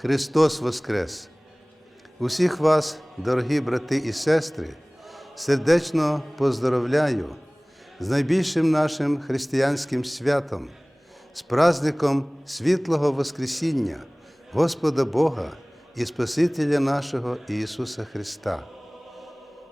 Христос Воскрес! Усіх вас, дорогі брати і сестри, сердечно поздоровляю з найбільшим нашим християнським святом, з праздником світлого Воскресіння Господа Бога і Спасителя нашого Ісуса Христа.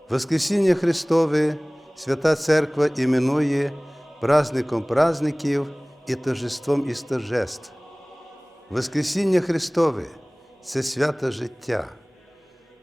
Воскресіння Христове Свята Церква іменує праздником праздників і торжеством із торжеств. Воскресіння Христове це свято життя,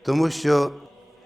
тому що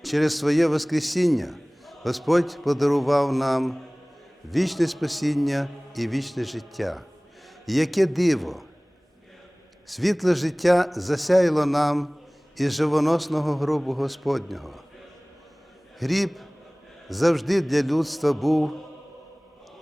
через своє Воскресіння Господь подарував нам вічне спасіння і вічне життя. І яке диво! Світле життя засяяло нам із живоносного гробу Господнього. Гріб завжди для людства був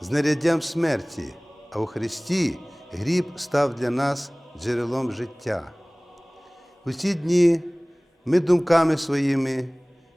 знаряддям смерті, а у Христі гріб став для нас джерелом життя. У ці дні ми думками своїми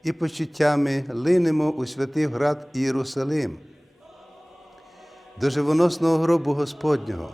і почуттями линемо у святий град Ієрусалим, до живоносного гробу Господнього.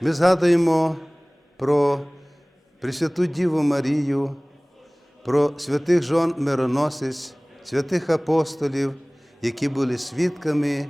Ми згадуємо про Пресвяту Діву Марію, про святих жон мироносець, святих апостолів, які були свідками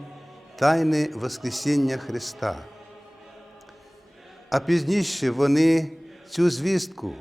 тайни Воскресіння Христа. А пізніше вони цю звістку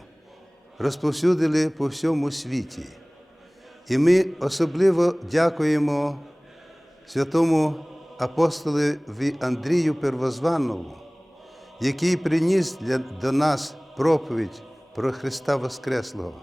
розповсюдили по всьому світі. І ми особливо дякуємо святому апостолові Андрію Первозванному, який приніс для, до нас проповідь про Христа Воскреслого.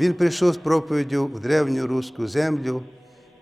Він прийшов з проповіддю в древню руську землю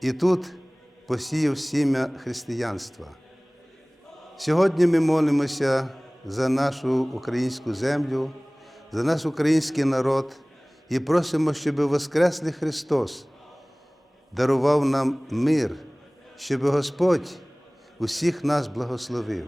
і тут посіяв сім'я християнства. Сьогодні ми молимося за нашу українську землю, за наш український народ і просимо, щоб Воскреслий Христос дарував нам мир, щоб Господь усіх нас благословив.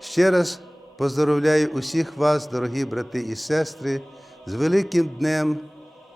Ще раз поздоровляю усіх вас, дорогі брати і сестри, з великим днем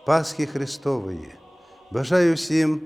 Пасхи Христової. Бажаю всім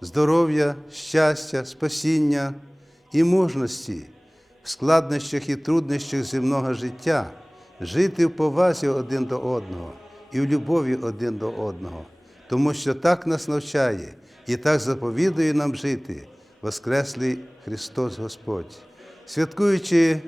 здоров'я, щастя, спасіння і мужності складнощах і труднощах земного життя, жити в повазі один до одного і в любові один до одного, тому що так нас навчає і так заповідує нам жити Воскреслий Христос Господь. Святкуючи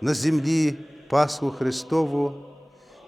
на землі Пасху Христову,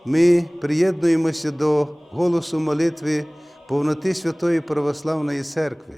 ми приєднуємося до голосу молитви повноти Святої Православної Церкви,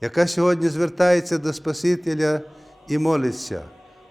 яка сьогодні звертається до Спасителя і молиться,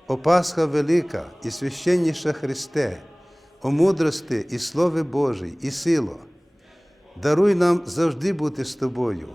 о Пасха велика і священніша Христе, о мудрости і Слове Божій, і сило. Даруй нам завжди бути з тобою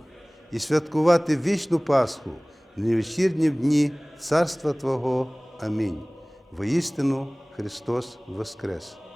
і святкувати вічну Пасху в невечірні дні Царства Твого. Амінь. Воістину Христос Воскрес!